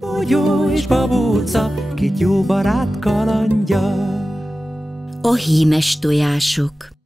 Bogyó és babóca, két jó barát kalandja. A hímes tojások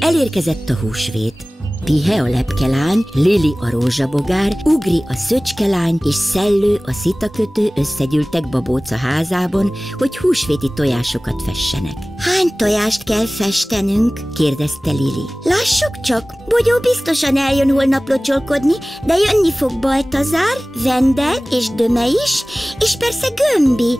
Elérkezett a húsvét. Pihe a lepkelány, Lili a rózsabogár, Ugri a szöcskelány és Szellő a szitakötő összegyűltek babóca házában, hogy húsvéti tojásokat fessenek. Hány tojást kell festenünk? kérdezte Lili. Lássuk csak, Bogyó biztosan eljön holnap locsolkodni, de jönni fog Baltazár, Vendel és Döme is, és persze Gömbi,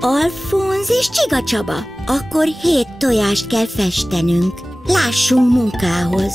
Alfonz és Csiga Csaba. Akkor hét tojást kell festenünk. Lássunk munkához!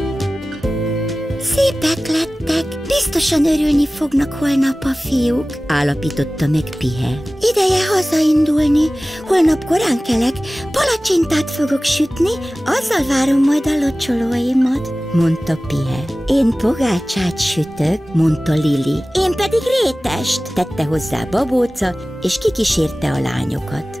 Biztosan örülni fognak holnap a fiúk, állapította meg Pihe. Ideje hazaindulni, holnap korán kelek, palacsintát fogok sütni, azzal várom majd a locsolóimat, mondta Pihe. Én pogácsát sütök, mondta Lili. Én pedig rétest, tette hozzá babóca, és kikísérte a lányokat.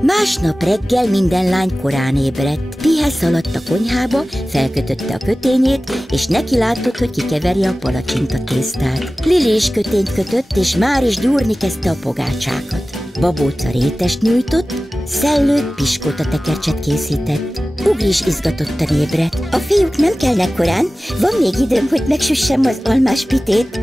Másnap reggel minden lány korán ébredt. Pihe szaladt a konyhába, felkötötte a kötényét, és neki látott, hogy kikeverje a palacsinta tésztát. Lili is kötényt kötött, és már is gyúrni kezdte a pogácsákat. Babóca rétest nyújtott, Szellő piskóta tekercset készített. Ugri is izgatottan ébredt. A fiúk nem kelnek korán, van még időm, hogy megsüssem az almás pitét,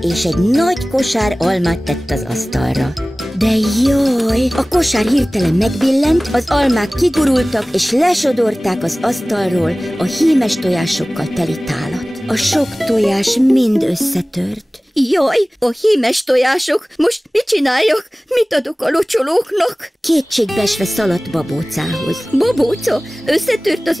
és egy nagy kosár almát tett az asztalra. De jaj, a kosár hirtelen megbillent, az almák kigurultak és lesodorták az asztalról a hímes tojásokkal teli tálat. A sok tojás mind összetört. Jaj, a hímes tojások, most mit csináljak? Mit adok a locsolóknak? Kétségbesve szaladt babócához. Babóca, összetört az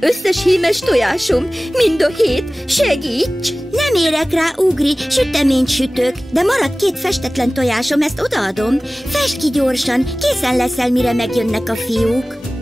összes hímes tojásom, mind a hét, segíts! Nem érek rá, Ugri, süteményt sütök, de marad két festetlen tojásom, ezt odaadom. Fest ki gyorsan, készen leszel, mire megjönnek a fiúk.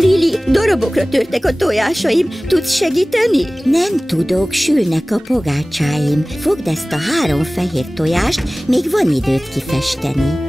Lili, darabokra törtek a tojásaim. Tudsz segíteni? Nem tudok, sülnek a pogácsáim. Fogd ezt a három fehér tojást, még van időt kifesteni.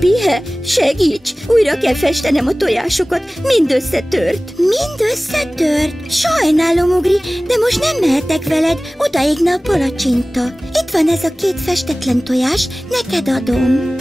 Pihe, segíts! Újra kell festenem a tojásokat, mind összetört. Mind összetört? Sajnálom, Ugri, de most nem mehetek veled, odaégne a palacsinta. Itt van ez a két festetlen tojás, neked adom.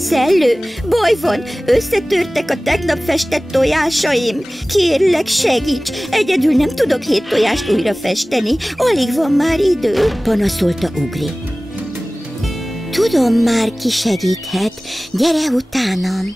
Szellő, baj van, összetörtek a tegnap festett tojásaim. Kérlek, segíts, egyedül nem tudok hét tojást újra festeni, alig van már idő, panaszolta Ugri. Tudom már, ki segíthet, gyere utánam.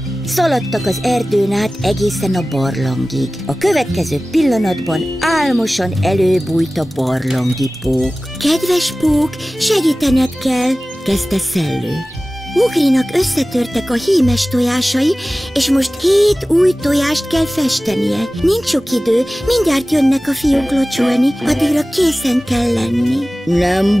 Szaladtak az erdőn át egészen a barlangig. A következő pillanatban álmosan előbújt a barlangi pók. Kedves pók, segítened kell, kezdte Szellő. Ugrinak összetörtek a hímes tojásai, és most hét új tojást kell festenie. Nincs sok idő, mindjárt jönnek a fiúk locsolni, addigra készen kell lenni. Nem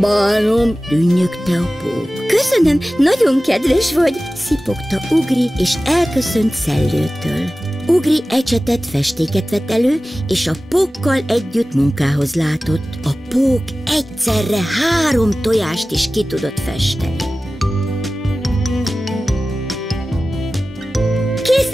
bánom, dünnyögte a pók. Köszönöm, nagyon kedves vagy, szipogta Ugri, és elköszönt szellőtől. Ugri ecsetet festéket vett elő, és a pókkal együtt munkához látott. A pók egyszerre három tojást is ki tudott festeni.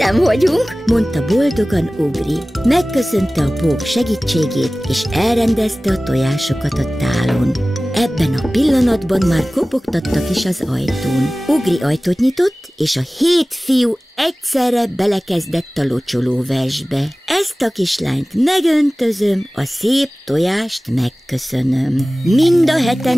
Készen vagyunk, mondta boldogan Ugri. Megköszönte a pók segítségét, és elrendezte a tojásokat a tálon. Ebben a pillanatban már kopogtattak is az ajtón. Ugri ajtót nyitott, és a hét fiú egyszerre belekezdett a locsoló versbe. Ezt a kislányt megöntözöm, a szép tojást megköszönöm. Mind a heten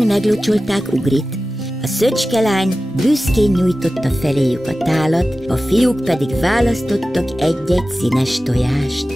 meglocsolták Ugrit, a szöcskelány büszkén nyújtotta feléjük a tálat, a fiúk pedig választottak egy-egy színes tojást.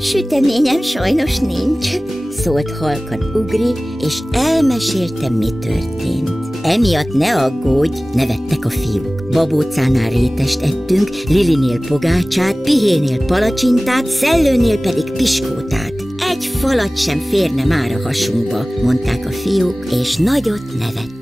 Süteményem sajnos nincs, szólt halkan Ugri, és elmesélte, mi történt. Emiatt ne aggódj, nevettek a fiúk. Babócánál rétest ettünk, Lilinél pogácsát, Pihénél palacsintát, Szellőnél pedig piskótát. Egy falat sem férne már a hasunkba, mondták a fiúk, és nagyot nevettek.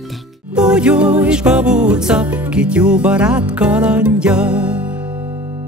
Bogyó és babóca, két jó barát kalandja.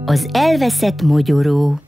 Az elveszett mogyoró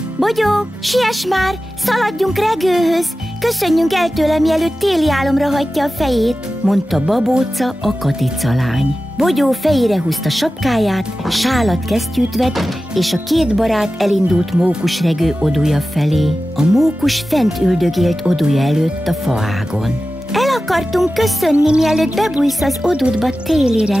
Bogyó, siess már, szaladjunk regőhöz, köszönjünk el tőle, mielőtt téli álomra hagyja a fejét, mondta babóca a katica lány. Bogyó fejére húzta sapkáját, sálat kesztyűt vett, és a két barát elindult mókus regő odúja felé. A mókus fent üldögélt odúja előtt a faágon. El akartunk köszönni, mielőtt bebújsz az odudba télire,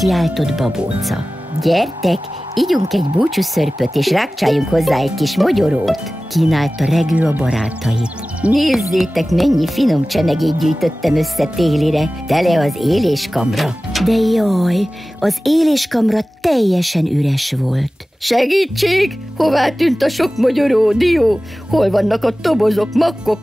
kiáltott babóca. Gyertek, ígyunk egy búcsúszörpöt, és rákcsáljunk hozzá egy kis mogyorót, kínálta regő a barátait. Nézzétek, mennyi finom csemegét gyűjtöttem össze télire, tele az éléskamra. De jaj, az éléskamra teljesen üres volt. Segítség! Hová tűnt a sok magyaró, dió? Hol vannak a tobozok, makkok,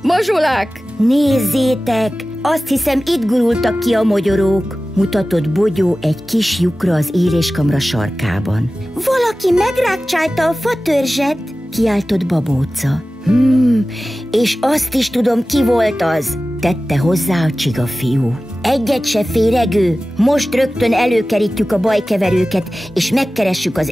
mazsolák? Nézzétek, azt hiszem itt gurultak ki a mogyorók, mutatott Bogyó egy kis lyukra az éléskamra sarkában. Valaki megrákcsálta a fatörzset, kiáltott babóca. Hmm, és azt is tudom, ki volt az, tette hozzá a csiga fiú. Egyet se féregő, most rögtön előkerítjük a bajkeverőket, és megkeressük az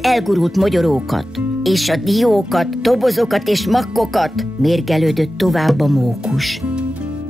elgurult mogyorókat. És a diókat, tobozokat és makkokat, mérgelődött tovább a mókus.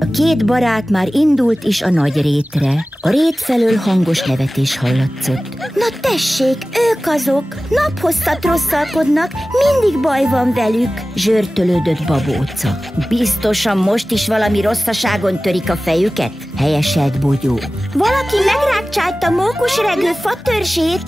A két barát már indult is a nagy rétre. A rét felől hangos nevetés hallatszott. Na tessék, ők azok, naphosszat rosszalkodnak, mindig baj van velük, zsörtölődött babóca. Biztosan most is valami rosszaságon törik a fejüket, helyeselt Bogyó. Valaki megrákcsálta mókus regő fatörzsét,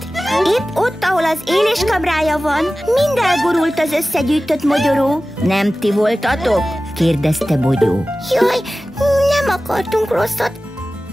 épp ott, ahol az éléskamrája van, mind elgurult az összegyűjtött mogyoró. Nem ti voltatok? Kérdezte Bogyó. Jaj, nem akartunk rosszat,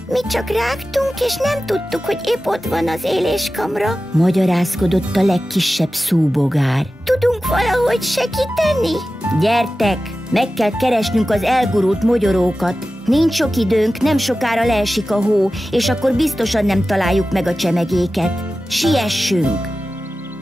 mi csak rágtunk, és nem tudtuk, hogy épp ott van az éléskamra. Magyarázkodott a legkisebb szúbogár. Tudunk valahogy segíteni? Gyertek, meg kell keresnünk az elgurult mogyorókat. Nincs sok időnk, nem sokára leesik a hó, és akkor biztosan nem találjuk meg a csemegéket. Siessünk!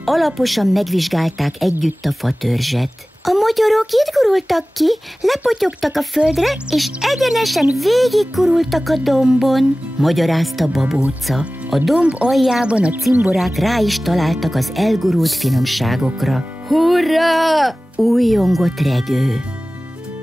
Alaposan megvizsgálták együtt a fatörzset. A mogyorok itt gurultak ki, lepotyogtak a földre, és egyenesen végiggurultak a dombon, magyarázta babóca. A domb aljában a cimborák rá is találtak az elgurult finomságokra. Hurrá! Újongott regő.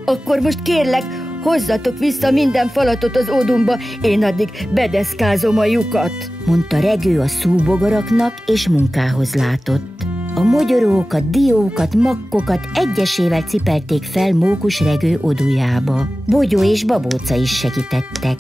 Akkor most kérlek, hozzatok vissza minden falatot az ódumba, én addig bedeszkázom a lyukat. Mondta regő a szúbogaraknak, és munkához látott. A mogyorókat, diókat, makkokat egyesével cipelték fel mókus regő odujába. Bogyó és babóca is segítettek.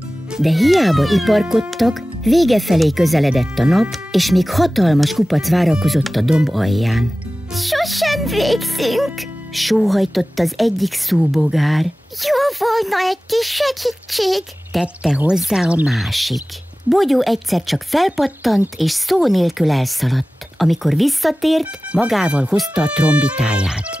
De hiába iparkodtak, vége felé közeledett a nap, és még hatalmas kupac várakozott a domb alján. Sosem végzünk, sóhajtott az egyik szúbogár. Jó volna egy kis segítség, tette hozzá a másik. Bogyó egyszer csak felpattant, és szó nélkül elszaladt. Amikor visszatért, magával hozta a trombitáját.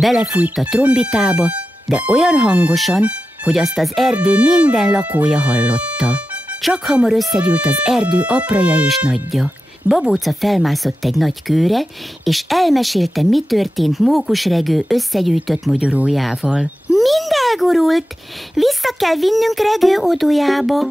Belefújt a trombitába, de olyan hangosan, hogy azt az erdő minden lakója hallotta. Csak hamar összegyűlt az erdő apraja és nagyja. Babóca felmászott egy nagy kőre, és elmesélte, mi történt mókusregő összegyűjtött mogyorójával. Mind elgurult, vissza kell vinnünk regő odójába.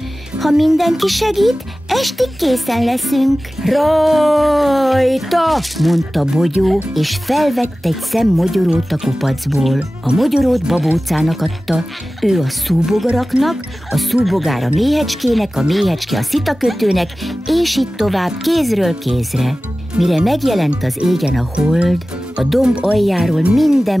Ha mindenki segít, estig készen leszünk. Rajta! mondta Bogyó, és felvett egy szem mogyorót a kupacból. A mogyorót babócának adta, ő a szúbogaraknak, a szúbogár a méhecskének, a méhecske a szitakötőnek, és így tovább kézről kézre. Mire megjelent az égen a hold, a domb aljáról minden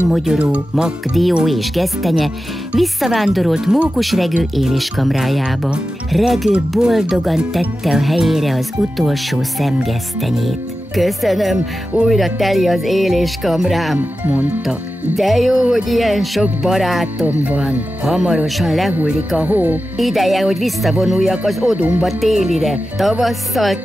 mogyoró, mak, dió és gesztenye visszavándorolt mókus regő éléskamrájába. Regő boldogan tette a helyére az utolsó szemgesztenyét. Köszönöm, újra teli az éléskamrám, mondta. De jó, hogy ilyen sok barátom van. Hamarosan lehullik a hó. Ideje, hogy visszavonuljak az odumba télire. Tavasszal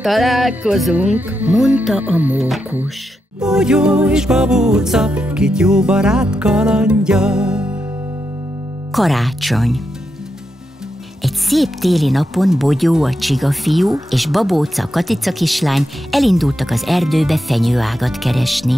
találkozunk, mondta a mókus. Bogyó és babóca, két jó barát kalandja. Karácsony szép téli napon Bogyó, a csiga fiú és Babóca, a Katica kislány elindultak az erdőbe fenyőágat keresni.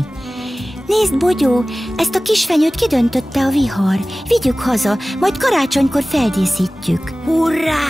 Nézd, Bogyó, ezt a kis fenyőt kidöntötte a vihar. Vigyük haza, majd karácsonykor feldíszítjük. Hurrá!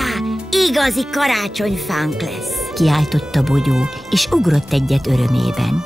Igazi karácsonyfánk lesz! Kiáltotta Bogyó, és ugrott egyet örömében.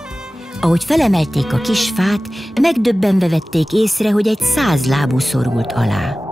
Ahogy felemelték a kis fát, megdöbbenve vették észre, hogy egy száz lábú szorult alá.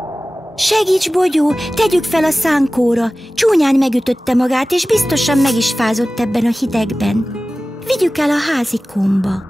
Segíts, Bogyó, tegyük fel a szánkóra. Csúnyán megütötte magát, és biztosan meg is fázott ebben a hidegben. Vigyük el a házi komba.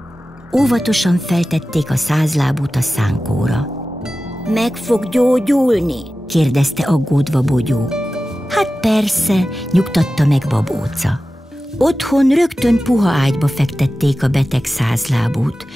Óvatosan feltették a százlábút a szánkóra. Meg fog gyógyulni? kérdezte aggódva Bogyó. Hát persze, nyugtatta meg babóca. Otthon rögtön puha ágyba fektették a beteg százlábút.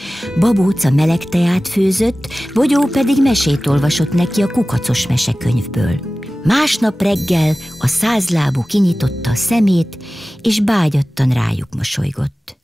Babóca meleg teát főzött, Bogyó pedig mesét olvasott neki a kukacos mesekönyvből. Másnap reggel a százlábú kinyitotta a szemét, és bágyattan rájuk mosolygott.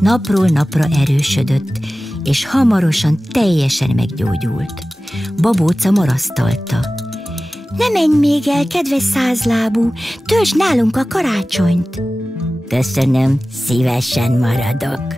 Napról napra erősödött, és hamarosan teljesen meggyógyult. Babóca marasztalta. Ne menj még el, kedves százlábú, töltsd nálunk a karácsonyt. Köszönöm, szívesen maradok.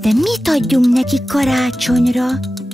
De mit adjunk neki karácsonyra?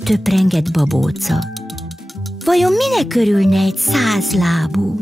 Töprengett babóca. Vajon minek örülne egy százlábú?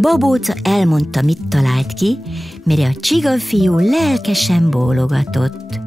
Babóca elmondta, mit talált ki, mire a csigafiú lelkesen bólogatott.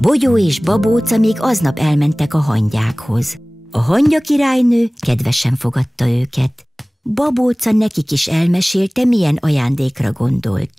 Bogyó és babóca még aznap elmentek a hangyákhoz. A hangya királynő kedvesen fogadta őket. Babóca nekik is elmesélte, milyen ajándékra gondolt.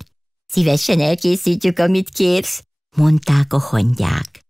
Szívesen elkészítjük, amit kérsz, mondták a hangyák.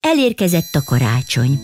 Elérkezett a karácsony.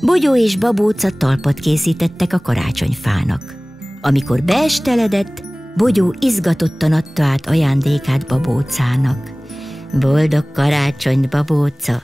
Bogyó és babóca talpat készítettek a karácsonyfának. Amikor beesteledett, Bogyó izgatottan adta át ajándékát babócának. Boldog karácsonyt, babóca!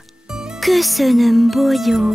Köszönöm, Bogyó,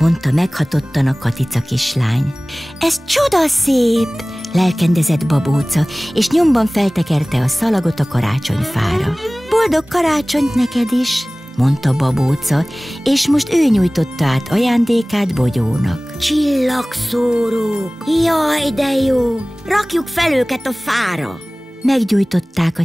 mondta meghatottan a Katica kislány. Ez csoda szép! lelkendezett babóca, és nyomban feltekerte a szalagot a karácsonyfára. Boldog karácsonyt neked is, mondta babóca, és most ő nyújtotta át ajándékát Bogyónak. Csillagszóró, jaj, de jó! Rakjuk fel őket a fára! Meggyújtották a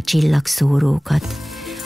csillagszórókat.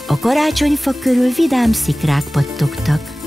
A karácsonyfa körül vidám szikrák pattogtak.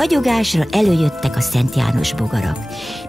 Ragyogásra előjöttek a Szent János bogarak.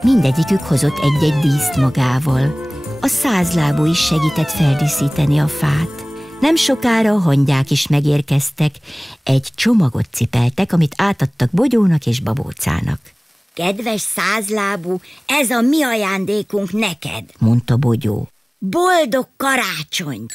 Mindegyikük hozott egy-egy díszt magával. A százlábú is segített feldíszíteni a fát. Nem sokára a hangyák is megérkeztek, egy csomagot cipeltek, amit átadtak Bogyónak és Babócának. Kedves százlábú, ez a mi ajándékunk neked, mondta Bogyó. Boldog karácsonyt!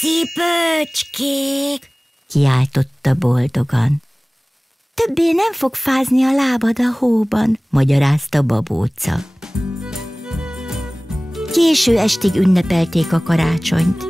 Cipőcskék! kiáltotta boldogan. Többé nem fog fázni a lábad a hóban, magyarázta babóca. Késő estig ünnepelték a karácsonyt.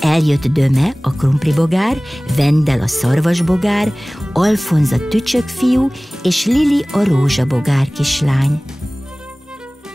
Eljött Döme, a krumplibogár, Vendel a szarvasbogár, Alfonz a tücsökfiú és Lili a rózsabogár kislány.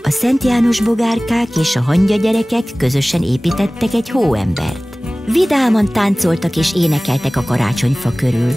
A Szent János bogárkák és a hangya gyerekek közösen építettek egy hóembert. Vidáman táncoltak és énekeltek a karácsonyfa körül.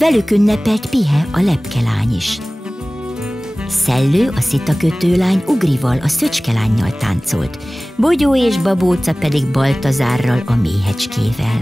Velük ünnepelt Pihe, a lepkelány is. Szellő, a szitakötőlány Ugrival, a szöcskelánnyal táncolt, Bogyó és Babóca pedig Baltazárral, a méhecskével.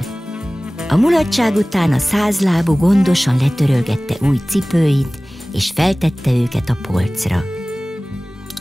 A mulatság után a százlábú gondosan letörölgette új cipőit, és feltette őket a polcra.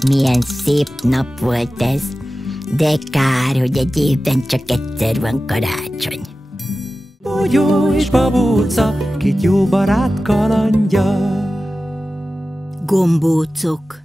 Milyen szép nap volt ez, de kár, hogy egy évben csak egyszer van karácsony. Bogyó és babóca, két jó barát kalandja. Gombócok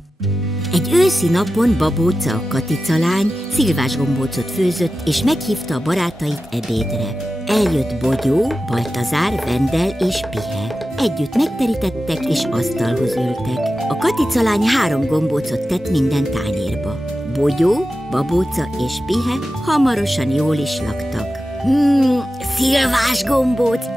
Egy őszi napon babóca a Katica lány szilvás gombócot főzött, és meghívta a barátait ebédre. Eljött Bogyó, Baltazár, Vendel és Pihe. Együtt megterítettek és asztalhoz ültek. A Katica lány három gombócot tett minden tányérba. Bogyó, Babóca és Pihe hamarosan jól is laktak. Hmm, szilvás gombóc,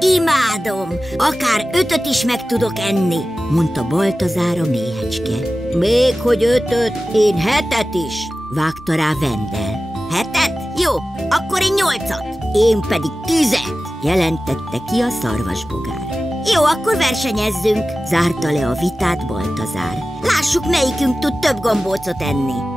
imádom! Akár ötöt is meg tudok enni, mondta Baltazár a méhecske. Még hogy ötöt, én hetet is, vágta rá Vendel. Hetet? Jó, akkor én nyolcat. Én pedig tizet, jelentette ki a szarvasbogár. Jó, akkor versenyezzünk, zárta le a vitát Baltazár. Lássuk, melyikünk tud több gombócot enni.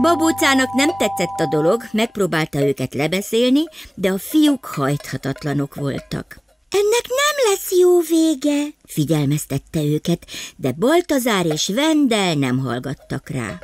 Babócának nem tetszett a dolog, megpróbálta őket lebeszélni, de a fiúk hajthatatlanok voltak. Ennek nem lesz jó vége, figyelmeztette őket, de Baltazár és Vendel nem hallgattak rá.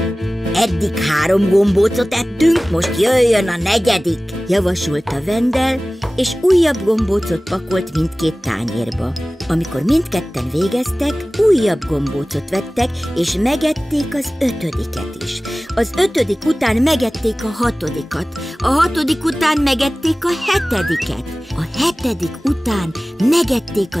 Eddig három gombócot ettünk, most jöjjön a negyedik, javasolta Vendel, és újabb gombócot pakolt mindkét tányérba. Amikor mindketten végeztek, újabb gombócot vettek, és megették az ötödiket is. Az ötödik után megették a hatodikat, a hatodik után megették a hetediket, a hetedik után megették a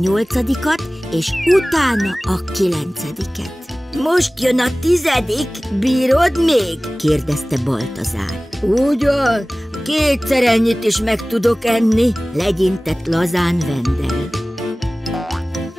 nyolcadikat, és utána a kilencediket. Most jön a tizedik, bírod még? kérdezte Baltazár. Ugyan, kétszer ennyit is meg tudok enni, legyintett lazán Vendel.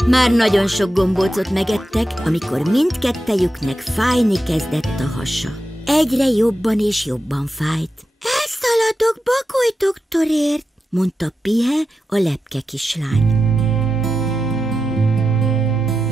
Már nagyon sok gombócot megettek, amikor mindkettejüknek fájni kezdett a hasa. Egyre jobban és jobban fájt. Elszaladok Bakoly doktorért, mondta Pihe, a lepke kislány.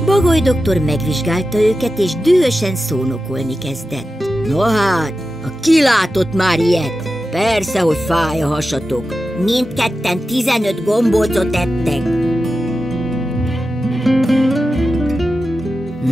Bagoly doktor megvizsgálta őket, és dühösen szónokolni kezdett. No hát, a kilátott már ilyet? Persze, hogy fáj a hasatok. Mindketten tizenöt gombócot ettek.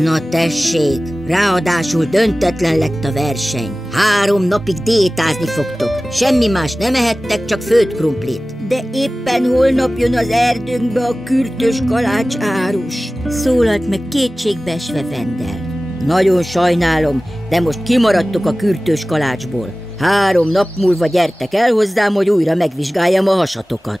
Na tessék, ráadásul döntetlen lett a verseny. Három napig diétázni fogtok. Semmi más nem ehettek, csak főtt krumplit. De éppen holnap jön az erdőnkbe a kürtös kalács árus. Szólalt meg kétségbeesve Vendel. Nagyon sajnálom, de most kimaradtok a kürtős kalácsból. Három nap múlva gyertek el hozzám, hogy újra megvizsgáljam a hasatokat.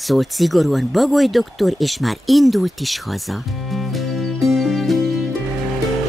Szólt szigorúan Bagoly doktor, és már indult is haza.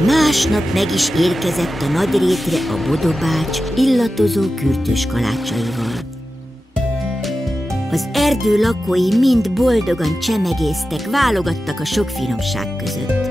Másnap meg is érkezett a nagy rétre a bodobács illatozó kürtős kalácsaival. Az erdő lakói mind boldogan csemegésztek, válogattak a sok finomság között.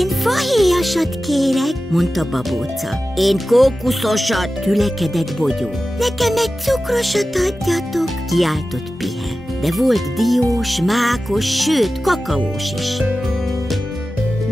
Én fahéjasat kérek, mondta babóca. Én kókuszosat, tülekedett bogyó. Nekem egy cukrosat adjatok, kiáltott Pihe. De volt diós, mákos, sőt, kakaós is.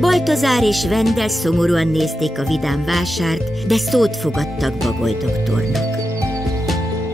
Baltazár és Vendel szomorúan nézték a vidám vásárt, de szót fogadtak Bagoly doktornak.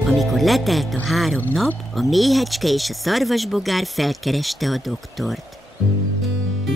Amikor letelt a három nap, a méhecske és a szarvasbogár felkereste a doktort.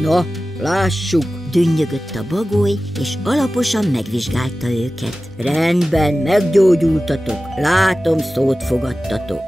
Na, lássuk, dünnyögött a bagoly, és alaposan megvizsgálta őket. Rendben, meggyógyultatok, látom, szót fogadtatok.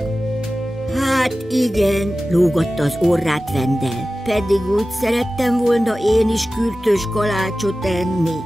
Hát igen, lógatta az orrát Vendel, pedig úgy szerettem volna én is kürtös kalácsot enni.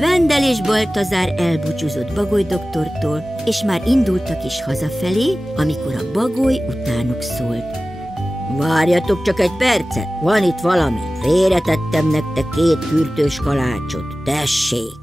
Vendel és Baltazár elbúcsúzott Bagoly doktortól, és már indultak is hazafelé, amikor a Bagoly utánuk szólt. Várjatok csak egy percet, van itt valami. Félretettem nektek két kürtős kalácsot, tessék.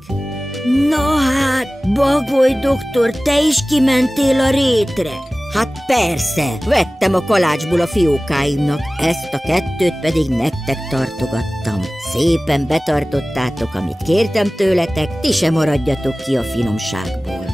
Na hát, Bagoly doktor, te is kimentél a rétre. Hát persze, vettem a kalácsból a fiókáimnak, ezt a kettőt pedig nektek tartogattam. Szépen betartottátok, amit kértem tőletek, ti se maradjatok ki a finomságból.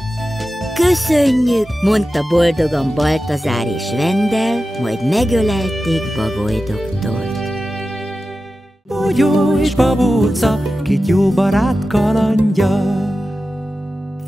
Köszönjük, mondta boldogan Baltazár és Vendel, majd megölelték Bagoly doktort. Bogyó és babóca, két jó barát kalandja.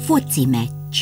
Foci meccs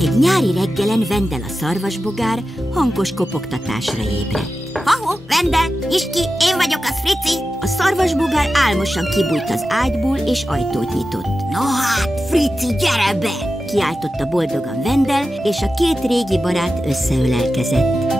Egy nyári reggelen Vendel a szarvasbogár hangos kopogtatásra ébredt. Ha-ho, Vendel, nyisd ki, én vagyok az Frici! A szarvasbogár álmosan kibújt az ágyból és ajtót nyitott. No hát, Frici, gyere be! Kiáltotta boldogan Vendel, és a két régi barát összeölelkezett.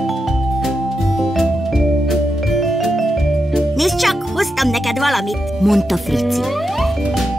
Nézd csak, hoztam neked valamit, mondta Frici.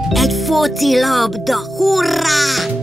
Egy foci labda, hurrá!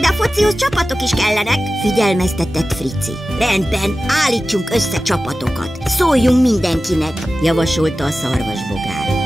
De a focihoz csapatok is kellenek, figyelmeztetett Frici. Rendben, állítsunk össze csapatokat. Szóljunk mindenkinek, javasolta a szarvasbogár.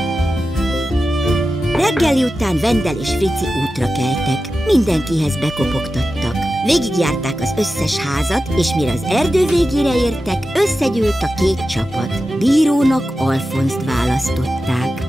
Reggeli után Vendel és Frici útra keltek. Mindenkihez bekopogtattak. Végigjárták az összes házat, és mire az erdő végére értek, összegyűlt a két csapat. Bírónak Alfonszt választották.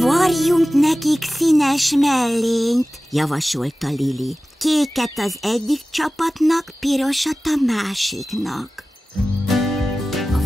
Varjunk nekik színes mellényt, javasolta Lili. Kéket az egyik csapatnak, pirosat a másiknak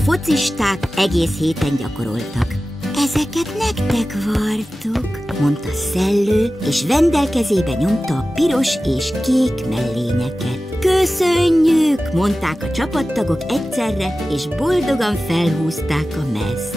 focisták egész héten gyakoroltak. Ezeket nektek vartuk, mondta Szellő, és vendelkezébe nyomta a piros és kék mellényeket. Köszönjük, mondták a csapattagok egyszerre, és boldogan felhúzták a mezt.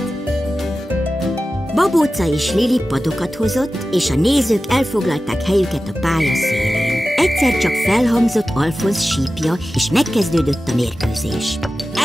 Babóca és Lili padokat hozott, és a nézők elfoglalták helyüket a pálya szélén. Egyszer csak felhangzott Alfonsz sípja, és megkezdődött a mérkőzés.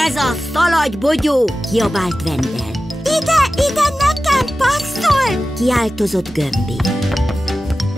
Ez a szaladj, bogyó! kiabált Vendel. Ide, ide nekem passzol! kiáltozott Gömbi.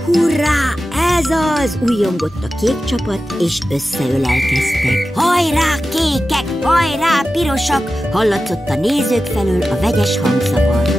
Hurrá, ez az! újongott a kék csapat, és összeölelkeztek. Hajrá, kékek, hajrá, pirosak! hallatszott a nézők felől a vegyes hangzavar.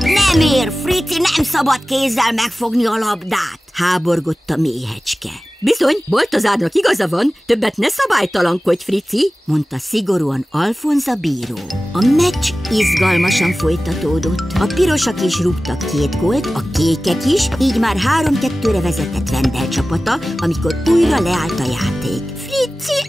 Nem ér, Frici, nem szabad kézzel megfogni a labdát, háborgott a méhecske. Bizony, Boltozárnak igaza van, többet ne szabálytalankodj, Frici, mondta szigorúan Alfonza bíró. A meccs izgalmasan folytatódott. A pirosak is rúgtak két gólt, a kékek is, így már három-kettőre vezetett Vendel csapata, amikor újra leállt a játék. Frici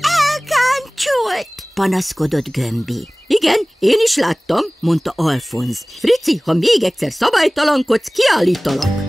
elkáncsolt, panaszkodott Gömbi. Igen, én is láttam, mondta Alfonz. Frici, ha még egyszer szabálytalankodsz, kiállítalak.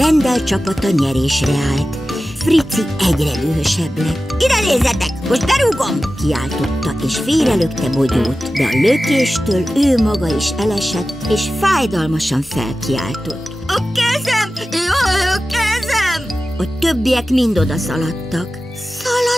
Vendel csapata nyerésre állt. Frici egyre dühösebb lett. Ide nézzetek, most berúgom! Kiáltotta, és félrelökte bogyót, de a lökéstől ő maga is elesett, és fájdalmasan felkiáltott. A kezem! Jaj, a kezem! A többiek mind odaszaladtak.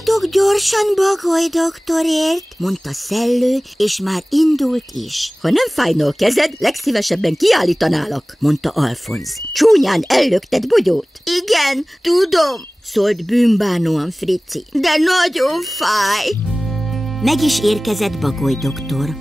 Szaladok gyorsan Bagoly doktorért, mondta Szellő, és már indult is. Ha nem fájna a kezed, legszívesebben kiállítanálak, mondta Alfonz. Csúnyán ellökted bogyót. Igen, tudom, szólt bűnbánóan Frici, de nagyon fáj. Meg is érkezett Bagoly doktor.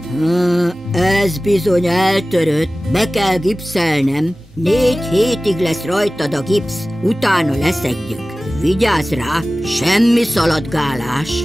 Ez bizony eltörött, be kell gipszelnem. Négy hétig lesz rajtad a gipsz, utána leszedjük. Vigyázz rá, semmi szaladgálás!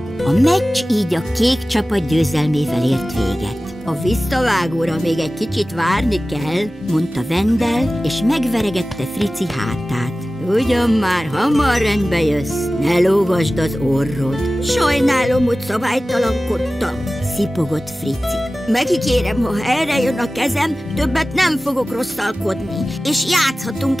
A meccs így a kék csapat győzelmével ért véget. A visszavágóra még egy kicsit várni kell, mondta Vendel, és megveregette Frici hátát. Ugyan már hamar rendbe jössz, ne lógasd az orrod. Sajnálom, hogy szabálytalankodtam, szipogott Frici. Megígérem, ha erre jön a kezem, többet nem fogok rosszalkodni, és játszhatunk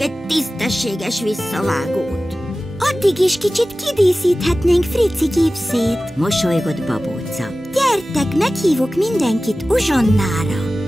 egy tisztességes visszavágót. Addig is kicsit kidíszíthetnénk Frici gipszét, mosolygott babóca. Gyertek, meghívok mindenkit uzsonnára.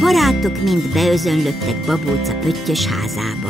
Barátok mind beözönlöttek babóca pöttyös házába.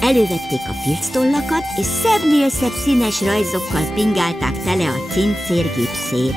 Elővették a filctollakat, és szebbnél szebb színes rajzokkal pingálták tele a cincér gipszét.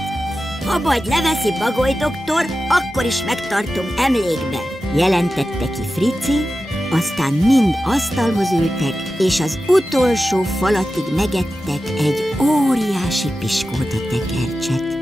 Ha majd leveszi Bagoly doktor, akkor is megtartom emlékbe, jelentette ki Frici, aztán mind asztalhoz ültek, és az utolsó falatig megettek egy óriási piskóta tekercset.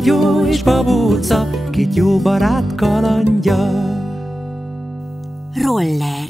Bogyó és babóca, két jó barát kalandja. Roller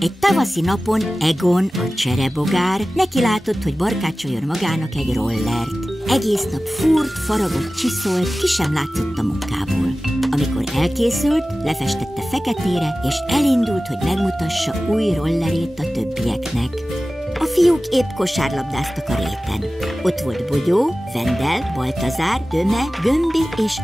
Egy tavaszi napon Egon, a cserebogár, neki látott, hogy barkácsoljon magának egy rollert. Egész nap fúrt, faragott, csiszolt, ki sem látszott a munkából. Amikor elkészült, lefestette feketére, és elindult, hogy megmutassa új rollerét a többieknek. A fiúk épp kosárlabdáztak a réten. Ott volt Bogyó, Vendel, Baltazár, Döme, Gömbi és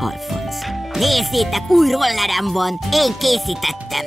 Alfonz. Nézzétek, új rollerem van, én készítettem.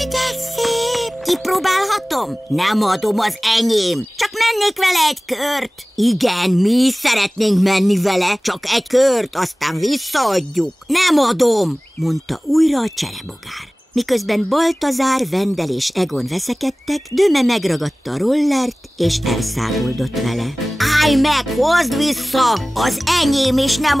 De szép! Kipróbálhatom? Nem adom az enyém, csak mennék vele egy kört. Igen, mi is szeretnénk menni vele, csak egy kört, aztán visszaadjuk. Nem adom, mondta újra a cserebogár. Miközben Baltazár, Vendel és Egon veszekedtek, Döme megragadta a rollert, és elszáguldott vele. Állj meg, hozd vissza! Az enyém, és nem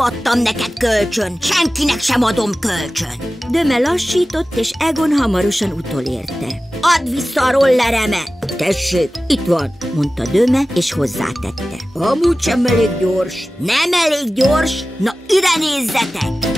adtam neked kölcsön. Senkinek sem adom kölcsön. Döme lassított, és Egon hamarosan utolérte. Add vissza a rolleremet! Tessék, itt van, mondta Döme, és hozzátette. Amúgy sem elég gyors. Nem elég gyors? Na, ide nézzetek!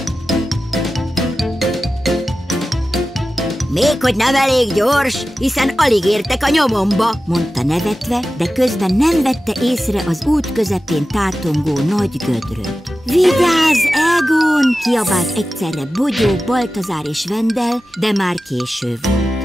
Még hogy nem elég gyors, hiszen alig értek a nyomomba, mondta nevetve, de közben nem vette észre az út közepén tátongó nagy gödröt. Vigyázz, Egon! kiabált egyszerre Bogyó, Baltazár és Vendel, de már késő volt.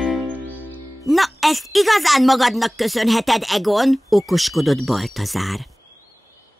Na ezt igazán magadnak köszönheted, Egon, okoskodott Baltazár.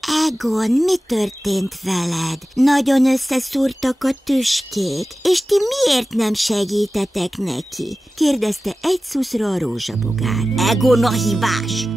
Egon, mi történt veled? Nagyon összeszúrtak a tüskék, és ti miért nem segítetek neki? kérdezte egy szuszra a rózsabogár. Egon a hibás!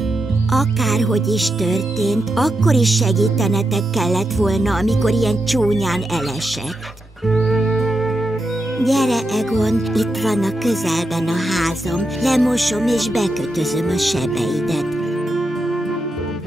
Akárhogy is történt, akkor is segítenetek kellett volna, amikor ilyen csúnyán elesett. Gyere, Egon, itt van a közelben a házam, lemosom és bekötözöm a sebeidet.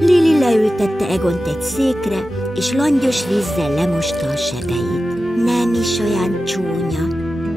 Lili leültette Egont egy székre, és langyos vízzel lemosta a sebeit. Nem is olyan csúnya.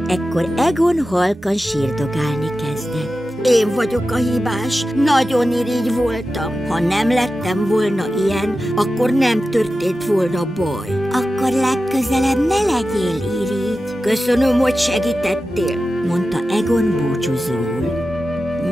Ekkor Egon halkan sírdogálni kezdett. Én vagyok a hibás, nagyon irigy voltam. Ha nem lettem volna ilyen, akkor nem történt volna baj. Akkor legközelebb ne legyél irigy. Köszönöm, hogy segítettél, mondta Egon búcsúzóul.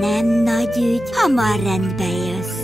Nem nagy ügy, hamar rendbe jössz.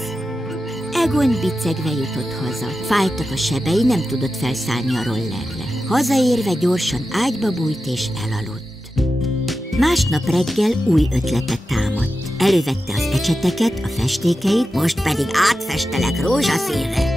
Egon bicegve jutott haza. Fájtak a sebei, nem tudott felszállni a rollerre. Hazaérve gyorsan ágyba bújt és elaludt. Másnap reggel új ötletet támadt. Elővette az ecseteket, a festékeit, most pedig átfestelek rózsaszínre.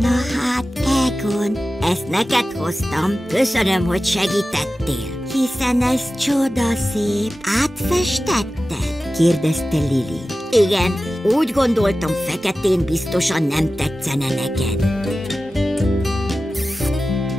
Na hát, Egon, ezt neked hoztam. Köszönöm, hogy segítettél. Hiszen ez csodaszép. Átfestetted? kérdezte Lili. Igen, úgy gondoltam, feketén biztosan nem tetszene neked.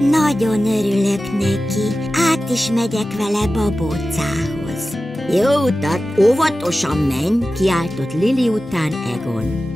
Nagyon örülök neki, át is megyek vele babócához. Jó utat, óvatosan menj, kiáltott Lili után Egon.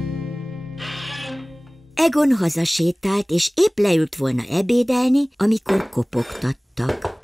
Egon hazasétált, és épp leült volna ebédelni, amikor kopogtattak.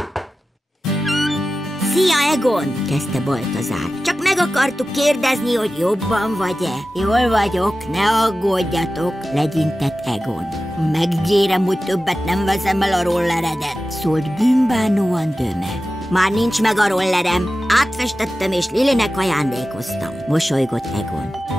Szia, Egon! kezdte Baltazár. Csak meg akartuk kérdezni, hogy jobban vagy-e. Jól vagyok, ne aggódjatok, legyintett Egon. Megígérem, hogy többet nem vezem el a rolleredet, szólt bűnbánóan Döme. Már nincs meg a rollerem, átfestettem és Lilinek ajándékoztam, mosolygott Egon.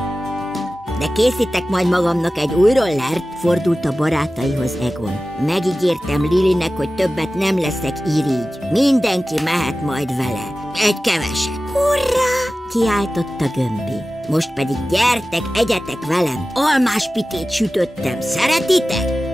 De készítek majd magamnak egy új rollert, fordult a barátaihoz Egon. Megígértem Lilinek, hogy többet nem leszek irigy. Mindenki mehet majd vele. Egy keveset. Hurrá! kiáltotta Gömbi. Most pedig gyertek, egyetek velem. Almás pitét sütöttem. Szeretitek?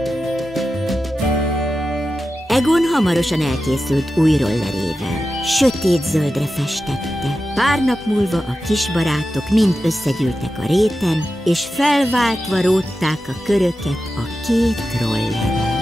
Egon hamarosan elkészült új rollerével. Sötét zöldre festette. Pár nap múlva a kis barátok mind összegyűltek a réten, és felváltva rótták a köröket a két rolleren.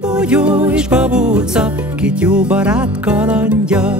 Bogyó és babóca, két jó barát kalandja.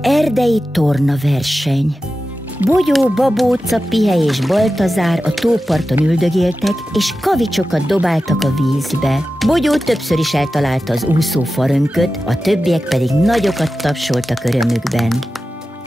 Erdei torna verseny. Bogyó, Babóca, Pihe és Baltazár a tóparton üldögéltek, és kavicsokat dobáltak a vízbe. Bogyó többször is eltalálta az úszó farönköt, a többiek pedig nagyokat tapsoltak örömükben.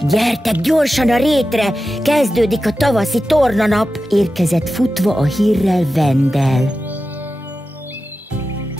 Gyertek gyorsan a rétre, kezdődik a tavaszi tornanap, érkezett futva a hírrel Vendel.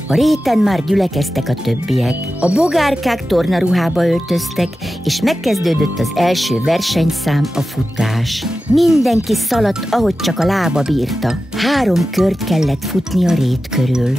A réten már gyülekeztek a többiek. A bogárkák tornaruhába öltöztek, és megkezdődött az első versenyszám, a futás. Mindenki szaladt, ahogy csak a lába bírta. Három kört kellett futni a rét körül.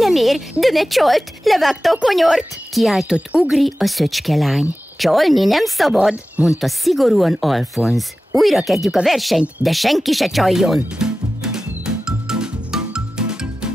Nem ér, Döme csolt, levágta a konyort! Kiáltott Ugri a szöcskelány. Csalni nem szabad, mondta szigorúan Alfonz. Újra kezdjük a versenyt, de senki se csaljon!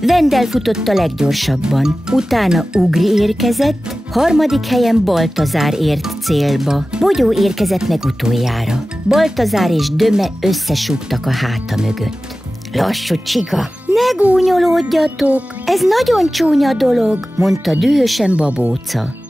Vendel futott a leggyorsabban, utána Ugri érkezett, harmadik helyen Baltazár ért célba. Bogyó érkezett meg utoljára. Baltazár és Döme összesúgtak a háta mögött. Lassú csiga! Ne gúnyolódjatok, ez nagyon csúnya dolog, mondta dühösen babóca.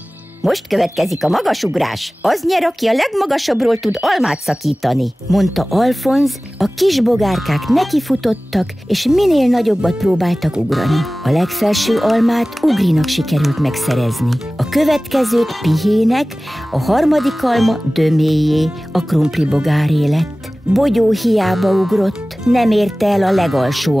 Most következik a magasugrás. Az nyer, aki a legmagasabbról tud almát szakítani, mondta Alfonz. A kis bogárkák nekifutottak, és minél nagyobbat próbáltak ugrani. A legfelső almát Ugrinak sikerült megszerezni. A következőt Pihének, a harmadik alma Döméjé, a krumpli bogáré lett. Bogyó hiába ugrott, nem érte el a legalsó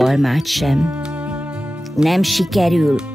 almát sem. Nem sikerül,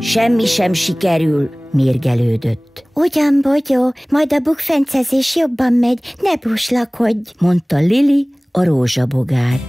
Semmi sem sikerül, mérgelődött. Ugyan, Bogyó, majd a bukfencezés jobban megy, ne buslakodj, mondta Lili, a rózsabogár.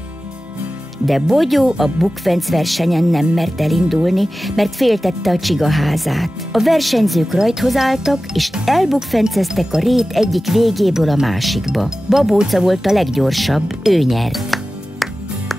de Bogyó a bukfenc versenyen nem mert elindulni, mert féltette a csigaházát. A versenyzők rajthoz álltak, és elbukfenceztek a rét egyik végéből a másikba. Babóca volt a leggyorsabb, ő nyert.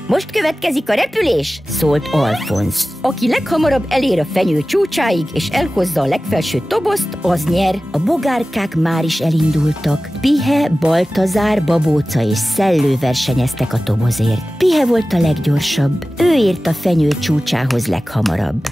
Most következik a repülés, szólt Alfonsz. Aki leghamarabb elér a fenyő csúcsáig, és elhozza a legfelső tobozt, az nyer. A bogárkák már is elindultak. Pihe, Baltazár, Babóca és Szellő versenyeztek a tobozért. Pihe volt a leggyorsabb. Ő ért a fenyő csúcsához leghamarabb.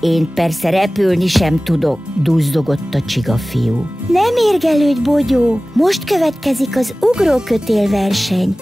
Én persze repülni sem tudok, duzzogott a csiga fiú. Nem érgelődj, Bogyó! Most következik az ugrókötél verseny.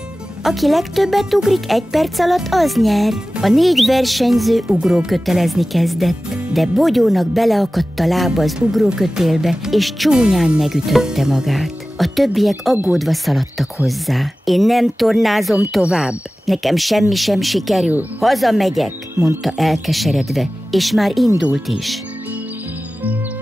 Aki legtöbbet ugrik egy perc alatt, az nyer. A négy versenyző ugrókötelezni kezdett, de Bogyónak beleakadt a lába az ugrókötélbe, és csúnyán megütötte magát. A többiek aggódva szaladtak hozzá. Én nem tornázom tovább, nekem semmi sem sikerül, hazamegyek, mondta elkeseredve, és már indult is.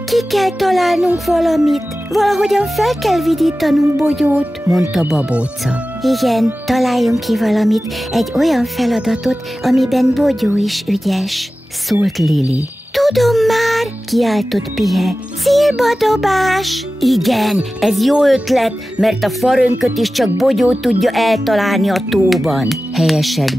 Ki kell találnunk valamit, valahogyan fel kell vidítanunk Bogyót, mondta Babóca. Igen, találjunk ki valamit, egy olyan feladatot, amiben Bogyó is ügyes, szólt Lili. Tudom már, kiáltott Pihe. Célbadobás! Igen, ez jó ötlet, mert a farönköt is csak Bogyó tudja eltalálni a tóban, helyeselt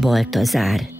Baltazár.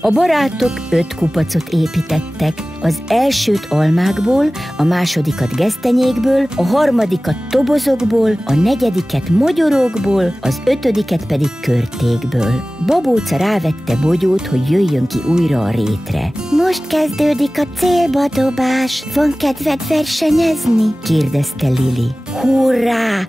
A barátok öt kupacot építettek, az elsőt almákból, a másodikat gesztenyékből, a harmadikat tobozokból, a negyediket mogyorokból, az ötödiket pedig körtékből. Babóca rávette Bogyót, hogy jöjjön ki újra a rétre. Most kezdődik a célbadobás. Van kedved versenyezni? kérdezte Lili. Hurrá!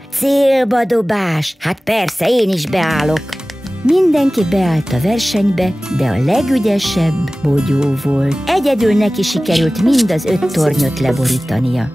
Célbadobás! Hát persze, én is beállok! Mindenki beállt a versenybe, de a legügyesebb Bogyó volt. Egyedül neki sikerült mind az öt tornyot leborítania.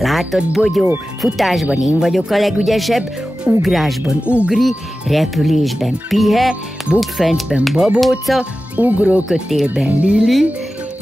Látod, Bogyó, futásban én vagyok a legügyesebb, ugrásban ugri, repülésben pihe, bukfencben babóca, ugrókötélben lili,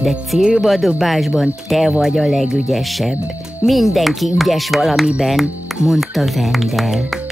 de célbadobásban te vagy a legügyesebb. Mindenki ügyes valamiben, mondta Vendel.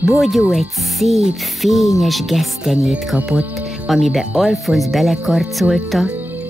Bogyó egy szép, fényes gesztenyét kapott, amibe Alfonz belekarcolta,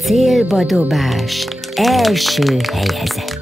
célba dobás, első helyezett.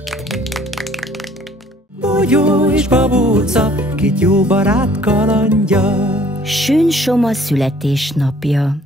Bogyó és babóca, két jó barát kalandja. Soma születésnapja.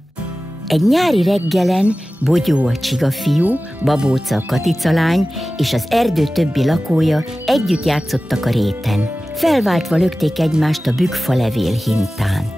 Egy nyári reggelen Bogyó a csiga fiú, Babóca a katicalány és az erdő többi lakója együtt játszottak a réten. Felváltva lökték egymást a bükfa levél hintán.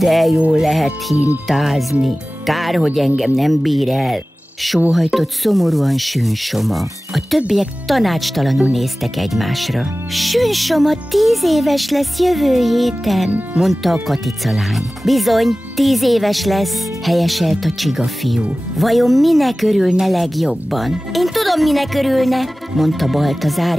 De jó lehet hintázni, kár, hogy engem nem bír el, sóhajtott szomorúan Sünsoma. A többiek tanácstalanul néztek egymásra. Sünsoma tíz éves lesz jövő héten, mondta a Katica lány. Bizony, tíz éves lesz, helyeselt a csiga fiú. Vajon minek örülne legjobban? Én tudom, minek örülne, mondta Baltazár,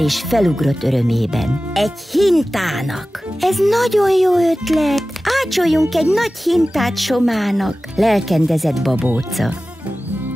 és felugrott örömében. Egy hintának. Ez nagyon jó ötlet. Ácsoljunk egy nagy hintát Somának, lelkendezett babóca.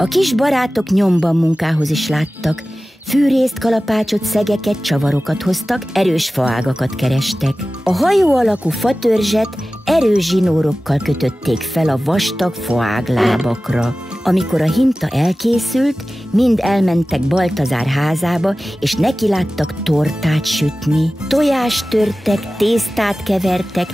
A kis barátok nyomban munkához is láttak, fűrészt, kalapácsot, szegeket, csavarokat hoztak, erős faágakat kerestek. A hajó alakú fatörzset erős zsinórokkal kötötték fel a vastag faáglábakra. Amikor a hinta elkészült, mind elmentek Baltazár házába, és neki láttak tortát sütni. Tojást törtek, tésztát kevertek,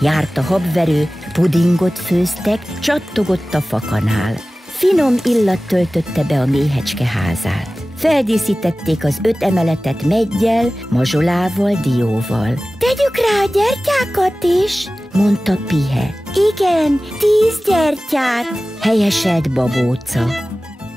járt a habverő, pudingot főztek, csattogott a fakanál. Finom illat töltötte be a méhecske házát. Feldíszítették az öt emeletet meggyel, mazsolával, dióval. Tegyük rá a gyertyákat is, mondta Pihe. Igen, tíz gyertyát, helyeselt babóca.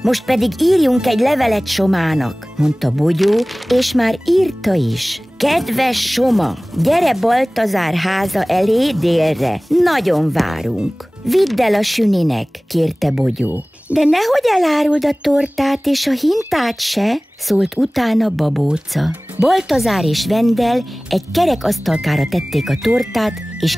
Most pedig írjunk egy levelet Somának, mondta Bogyó, és már írta is. Kedves Soma, gyere Baltazár háza elé délre, nagyon várunk. Vidd el a süninek, kérte Bogyó. De nehogy eláruld a tortát és a hintát se, szólt utána babóca. Baltazár és Vendel egy kerek asztalkára tették a tortát, és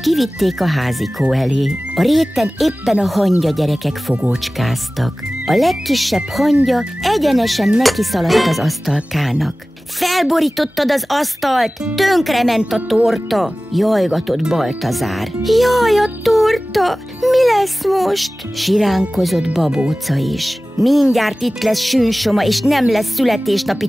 kivitték a házikó elé. A réten éppen a hangya gyerekek fogócskáztak. A legkisebb hangya egyenesen neki szaladt az asztalkának. Felborítottad az asztalt, tönkrement a torta, jajgatott Baltazár. Jaj, a torta, mi lesz most? Siránkozott babóca is. Mindjárt itt lesz sünsoma, és nem lesz születésnapi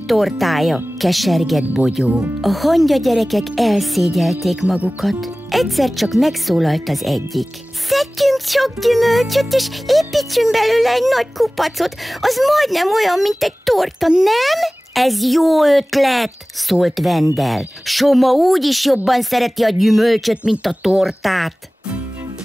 tortája, keserget Bogyó. A hangya gyerekek elszégyelték magukat. Egyszer csak megszólalt az egyik. Szedjünk sok gyümölcsöt, és építsünk belőle egy nagy kupacot. Az majdnem olyan, mint egy torta, nem? Ez jó ötlet, szólt Vendel. Soma úgy is jobban szereti a gyümölcsöt, mint a tortát.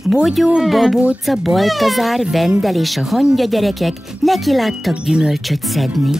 Bogyó, Babóca, Baltazár, Vendel és a hangya gyerekek nekiláttak gyümölcsöt szedni.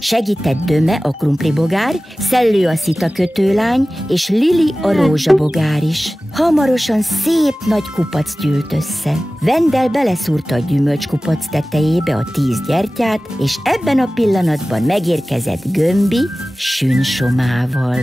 Segített Döme a krumplibogár, Szellő a szitakötőlány, és Lili a rózsabogár is. Hamarosan szép nagy kupac gyűlt össze. Vendel beleszúrta a gyümölcskupac tetejébe a tíz gyertyát, és ebben a pillanatban megérkezett Gömbi sünsomával.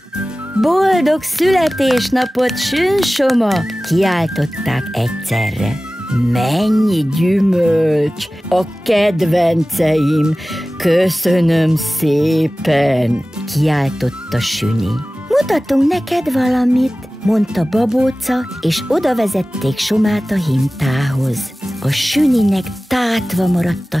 Boldog születésnapot, sünsoma! Kiáltották egyszerre. Mennyi gyümölcs, a kedvenceim, köszönöm szépen, kiáltotta Süni. Mutatunk neked valamit, mondta Babóca, és oda vezették Somát a hintához. A Süninek tátva maradt a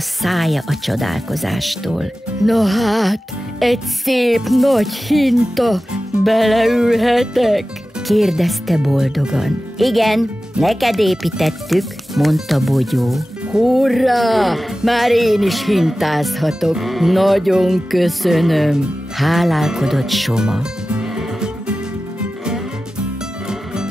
szája a csodálkozástól. Na hát, egy szép nagy hinta, beleülhetek? Kérdezte boldogan. Igen, neked építettük, mondta Bogyó. Hurrá! Már én is hintázhatok. Nagyon köszönöm. Hálálkodott Soma.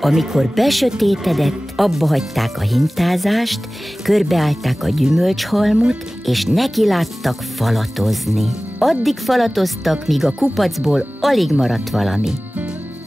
Amikor besötétedett, abba hagyták a hintázást, körbeállták a gyümölcshalmot, és nekiláttak falatozni. Addig falatoztak, míg a kupacból alig maradt valami.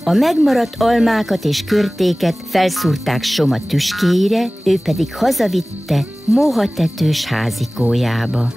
A megmaradt almákat és körtéket felszúrták Soma tüskéire, ő pedig hazavitte mohatetős házikójába.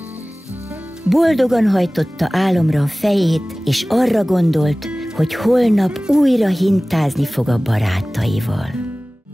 Boldogan hajtotta álomra a fejét, és arra gondolt, hogy holnap újra hintázni fog a barátaival.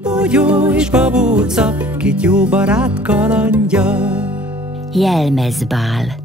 Bogyó és babóca, két jó barát kalandja. Jelmezbál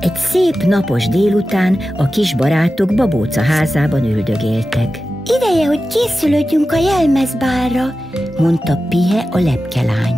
egy szép napos délután a kis barátok babóca házában üldögéltek. Ideje, hogy készülődjünk a jelmezbálra, mondta Pihe a lepkelány.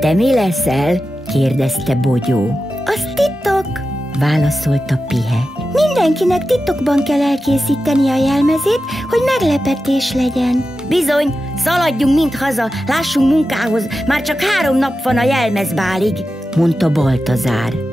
Te mi leszel? kérdezte Bogyó. Az titok, válaszolta Pihe. Mindenkinek titokban kell elkészíteni a jelmezét, hogy meglepetés legyen. Bizony, szaladjunk mind haza, lássunk munkához, már csak három nap van a jelmezbálig, mondta Baltazár.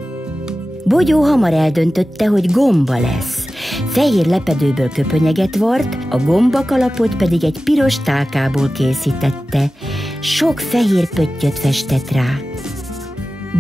Bogyó hamar eldöntötte, hogy gomba lesz. Fehér lepedőből köpönyeget vart, a gomba kalapot pedig egy piros tálkából készítette. Sok fehér pöttyöt festett rá.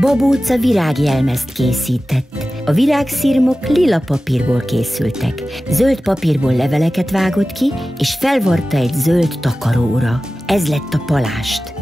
Babóca virágjelmezt készített. A virágszirmok lila papírból készültek. Zöld papírból leveleket vágott ki, és felvarta egy zöld takaróra. Ez lett a palást.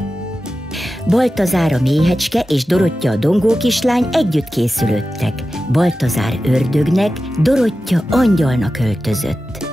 Baltazár a méhecske és Dorottya a dongó kislány együtt készülöttek. Baltazár ördögnek, Dorottya angyalnak öltözött.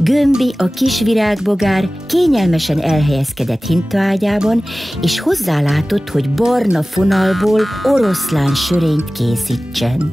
Gömbi a kis virágbogár kényelmesen elhelyezkedett hintaágyában, és hozzálátott, hogy barna fonalból oroszlán sörényt készítsen.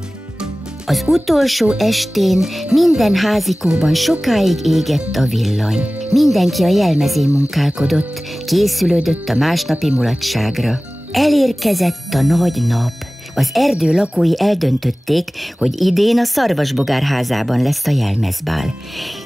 Az utolsó estén minden házikóban sokáig égett a villany. Mindenki a jelmezén munkálkodott, készülődött a másnapi mulatságra. Elérkezett a nagy nap. Az erdő lakói eldöntötték, hogy idén a szarvasbogár házában lesz a jelmezbál.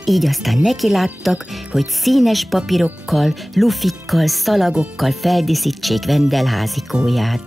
Így aztán neki láttak, hogy színes papírokkal, lufikkal, szalagokkal feldíszítsék Vendel házikóját.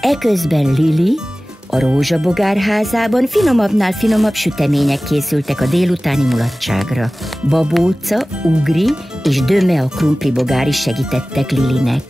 Eközben Lili, a rózsabogár házában finomabbnál finomabb sütemények készültek a délutáni mulatságra. Babóca, Ugri és Döme a krumplibogár is segítettek Lilinek.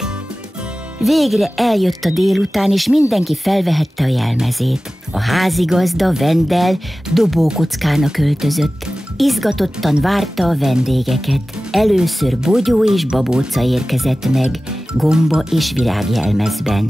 Végre eljött a délután, és mindenki felvehette a jelmezét. A házigazda Vendel dobókockának öltözött. Izgatottan várta a vendégeket. Először Bogyó és Babóca érkezett meg, gomba és virágjelmezben.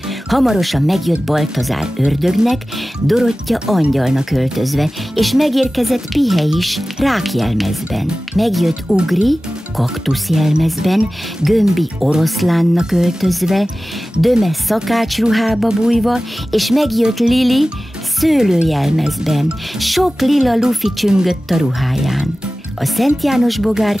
Hamarosan megjött Baltazár ördögnek, Dorottya angyalnak öltözve, és megérkezett Pihe is rákjelmezben. Megjött Ugri, kaktuszjelmezben, Gömbi oroszlánnak öltözve, Döme szakácsruhába bújva, és megjött Lili szőlőjelmezben. Sok lila lufi csüngött a ruháján. A Szent János bogár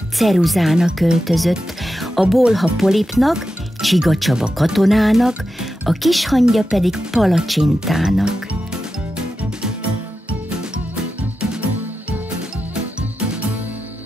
ceruzának öltözött, a bolha polipnak, Csiga Csaba katonának, a kis hangja pedig palacsintának.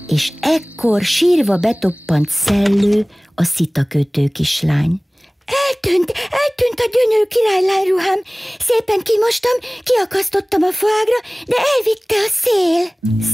És ekkor sírva betoppant szellő a szitakötő kislány. Eltűnt, eltűnt a gyönyörű királylányruhám. Szépen kimostam, kiakasztottam a fágra, de elvitte a szél.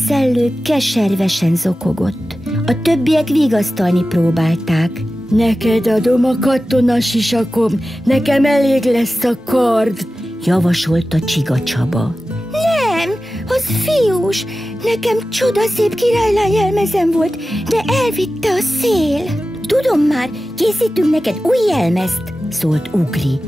Szellő keservesen zokogott. A többiek vigasztalni próbálták. Neked adom a katona sisakom, nekem elég lesz a kard, javasolta Csiga Csaba. Nem, az fiús, nekem csodaszép királylány jelmezem volt, de elvitte a szél. Tudom már, készítünk neked új jelmezt, szólt Ugri.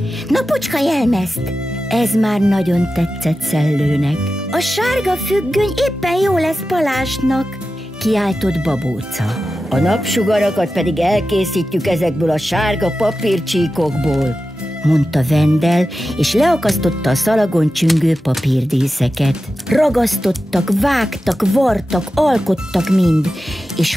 Napocska jelmezt! Ez már nagyon tetszett szellőnek. A sárga függöny éppen jó lesz Palásnak, kiáltott babóca. A napsugarakat pedig elkészítjük ezekből a sárga papírcsíkokból, mondta Vendel, és leakasztotta a szalagon csüngő papírdíszeket. Ragasztottak, vágtak, vartak, alkottak mind, és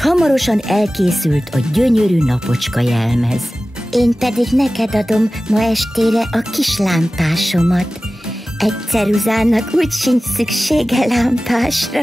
hamarosan elkészült a gyönyörű napocska jelmez. Én pedig neked adom ma estére a kis lámpásomat. Egy ceruzának úgy sincs szüksége lámpásra,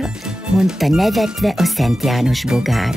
mondta nevetve a Szent János bogár.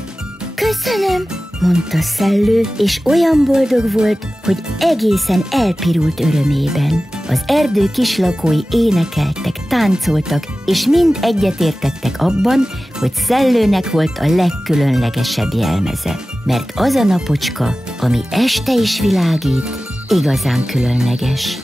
Köszönöm, mondta Szellő, és olyan boldog volt, hogy egészen elpirult örömében. Az erdő kislakói énekeltek, táncoltak, és mind egyetértettek abban, hogy Szellőnek volt a legkülönlegesebb jelmeze. Mert az a napocska, ami este is világít, igazán különleges.